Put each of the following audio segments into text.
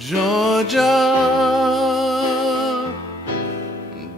Georgia,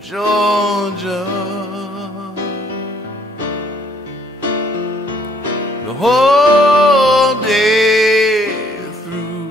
Georgia. The whole day through,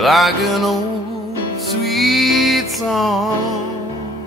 like an old sweet song,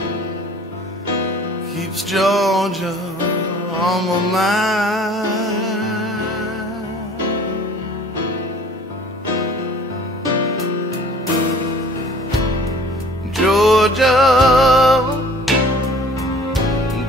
keeps Georgia on my mind.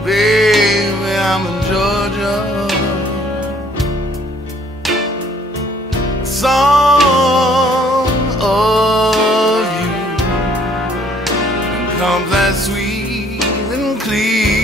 Baby, I'm in Georgia. Song of you comes sweet and clear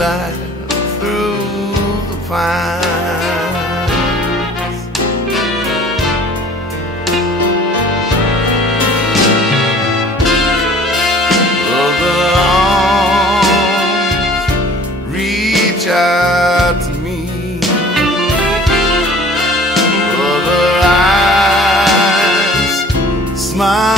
moonlight through the pines.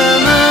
Anamın